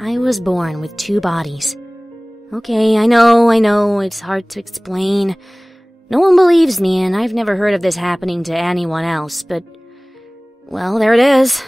I was born with two bodies. Okay, I know, I know, it's hard to explain. No one believes me, and I've never heard of this happening to anyone else, but. Well, there it is.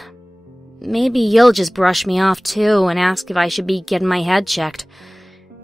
Maybe you'll just brush me off too and ask if I should be getting my head checked.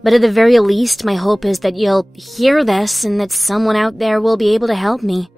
But at the very least, my hope is that you'll hear this and that someone out there will be able to help me.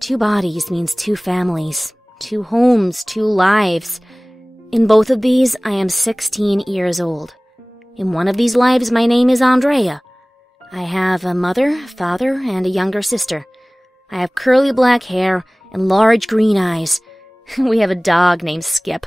Two bodies means two families, two homes, two lives. In both of these, I am 16 years old. In one of these lives, my name is Andrea. I have a mother, father, and a younger sister. I have curly black hair and large green eyes. we have a dog named Skip.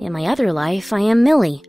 In my other life, I am Millie.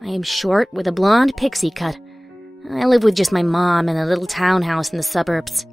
I am short with a blonde pixie cut. I live with just my mom in a little townhouse in the suburbs.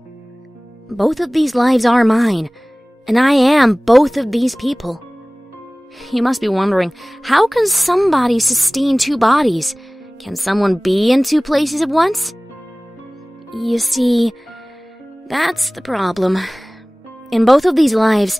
Both of these lives are mine, and I am both of these people. You must be wondering, how can somebody sustain two bodies? Can someone be in two places at once? You see, that's the problem. In both of these lives,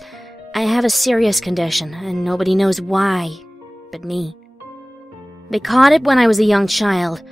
I have a serious condition, and nobody knows why but me. They caught it when I was a young child.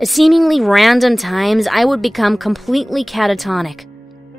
At seemingly random times, I would become completely catatonic.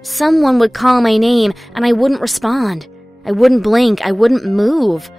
Someone would call my name, and I wouldn't respond. I wouldn't blink, I wouldn't move.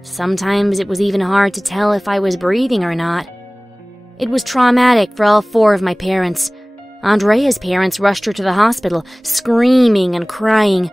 Sometimes it was even hard to tell if I was breathing or not. It was traumatic for all four of my parents. Andrea's parents rushed her to the hospital, screaming and crying.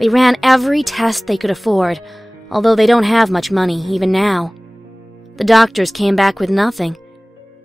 They ran every test they could afford, although they don't have much money even now. The doctors came back with nothing.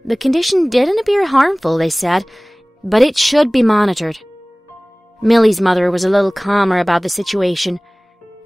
The condition didn't appear harmful, they said, but it should be monitored. Millie's mother was a little calmer about the situation.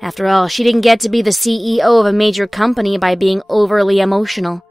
After all, she didn't get to be the CEO of a major company by being overly emotional.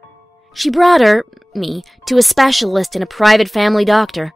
She brought her, me, to a specialist and a private family doctor.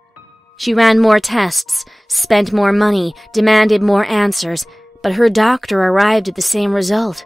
She ran more tests, spent more money, demanded more answers, but her doctor arrived at the same result.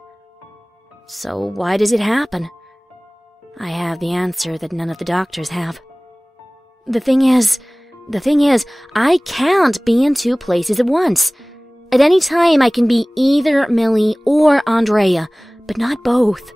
So why does it happen? I have the answer that none of the doctors have. The thing is, the thing is, I can't be in two places at once. At any time, I can be either Millie or Andrea, but not both.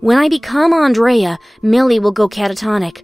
When I become Andrea, Millie will go catatonic.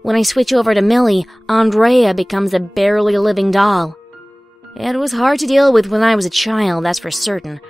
When I switch over to Millie, Andrea becomes a barely living doll. It was hard to deal with when I was a child, that's for certain.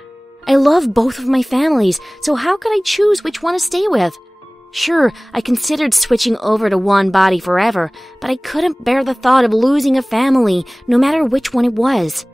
I love both of my families, so how could I choose which one to stay with? Sure, I considered switching over to one body forever, but I couldn't bear the thought of losing a family, no matter which one it was.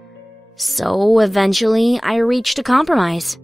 So eventually, I reached a compromise.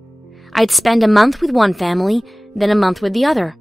I'd spend a month with one family, then a month with the other.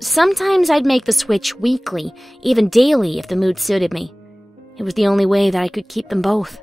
Sometimes I'd make the switch weekly, even daily if the mood suited me. It was the only way that I could keep them both.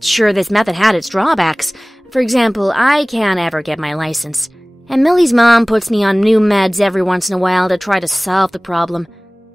Sure, this method had its drawbacks. For example, I can't ever get my license. And Millie's mom puts me on new meds every once in a while to try to solve the problem.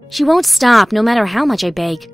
She won't stop no matter how much I beg.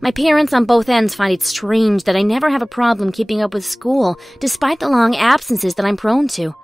My parents on both ends find it strange that I never have a problem keeping up with school, despite the long absences that I'm prone to.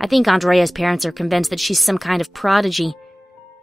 I think Andrea's parents are convinced that she's some kind of prodigy.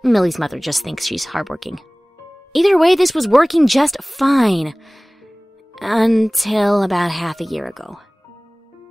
Millie's mother just thinks she's hardworking. Either way, this was working just fine. Until about half a year ago.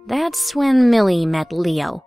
That's when Millie met Leo.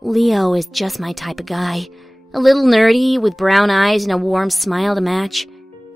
Leo is just my type of guy. A little nerdy, with brown eyes and a warm smile to match.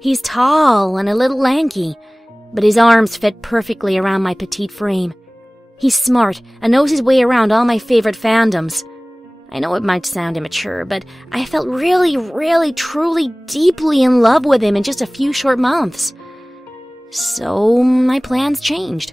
He's tall and a little lanky, but his arms fit perfectly around my petite frame. He's smart and knows his way around all my favorite fandoms. I know it might sound immature, but I felt really, really, truly, deeply in love with him in just a few short months. So my plans changed.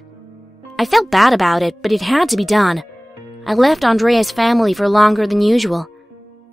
I felt bad about it, but it had to be done. I left Andrea's family for longer than usual.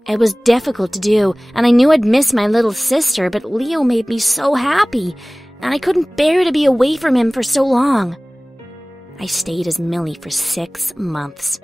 It was difficult to do, and I knew I'd miss my little sister, but Leo made me so happy, and I couldn't bear to be away from him for so long. I stayed as Millie for six months.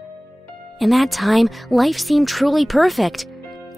In that time, life seemed truly perfect.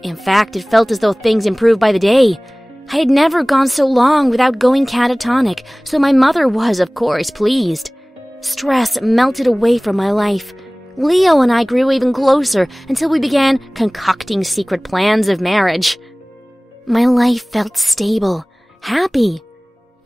In fact, it felt as though things improved by the day. I had never gone so long without going catatonic, so my mother was, of course, pleased. Stress melted away from my life. Leo and I grew even closer until we began concocting secret plans of marriage. My life felt stable, happy.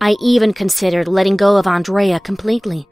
I even considered letting go of Andrea completely.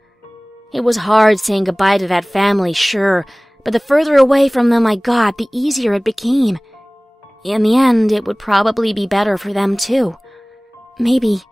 It was hard saying goodbye to that family, sure, but the further away from them I got, the easier it became. In the end, it would probably be better for them too. Maybe,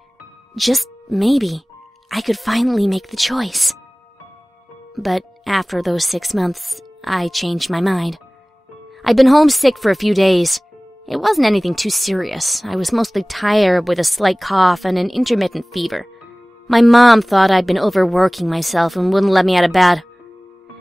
just maybe, I could finally make the choice. But after those six months, I changed my mind. I'd been homesick for a few days. It wasn't anything too serious. I was mostly tired with a slight cough and an intermittent fever. My mom thought I'd been overworking myself and wouldn't let me out of bed.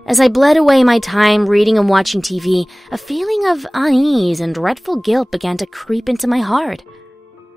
As I bled away my time reading and watching TV, a feeling of unease and dreadful guilt began to creep into my heart.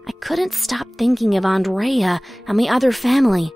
I couldn't stop thinking of Andrea and my other family.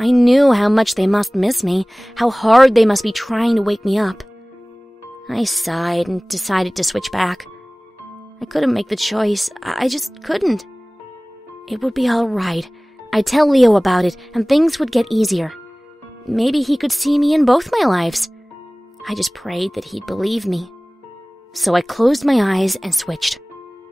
I knew how much they must miss me, how hard they must be trying to wake me up. I sighed and decided to switch back. I couldn't make the choice. I just couldn't. It would be all right. I'd tell Leo about it, and things would get easier. Maybe he could see me in both my lives. I just prayed that he'd believe me. So I closed my eyes and switched.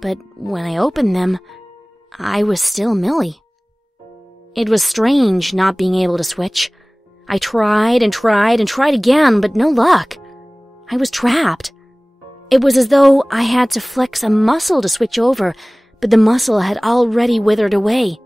But when I opened them, I was still Millie. It was strange not being able to switch. I tried and tried and tried again, but no luck. I was trapped. It was as though I had to flex a muscle to switch over, but the muscle had already withered away.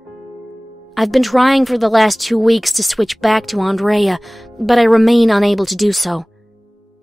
I've been trying for the last two weeks to switch back to Andrea, but I remain unable to do so.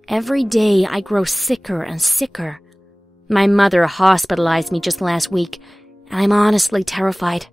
Every day I grow sicker and sicker. My mother hospitalized me just last week, and I'm honestly terrified.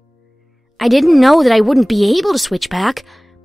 I didn't know that I wouldn't be able to switch back,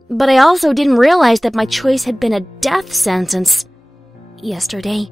but I also didn't realize that my choice had been a death sentence. Yesterday,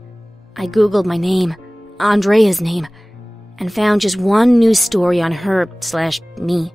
I googled my name, Andrea's name, and found just one news story on her slash me.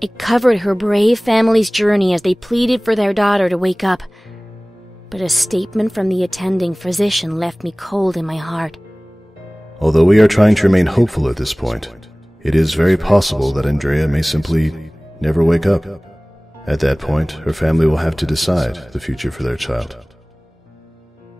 It covered her brave family's journey as they pleaded for their daughter to wake up. But a statement from the attending physician left me cold in my heart. Although we are trying to remain hopeful at this point, it is very possible that Andrea may simply never wake up. At that point, her family will have to decide the future for their child.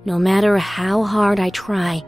No matter how hard I try,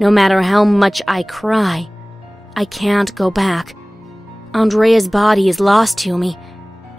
no matter how much I cry, I can't go back. Andrea's body is lost to me,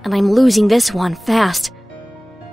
and I'm losing this one fast.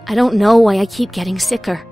I don't know why I keep getting sicker.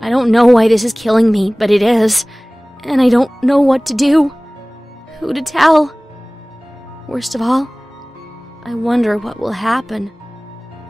I don't know why this is killing me, but it is. And I don't know what to do. Who to tell. Worst of all, I wonder what will happen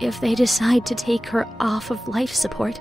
if they decide to take her off of life support.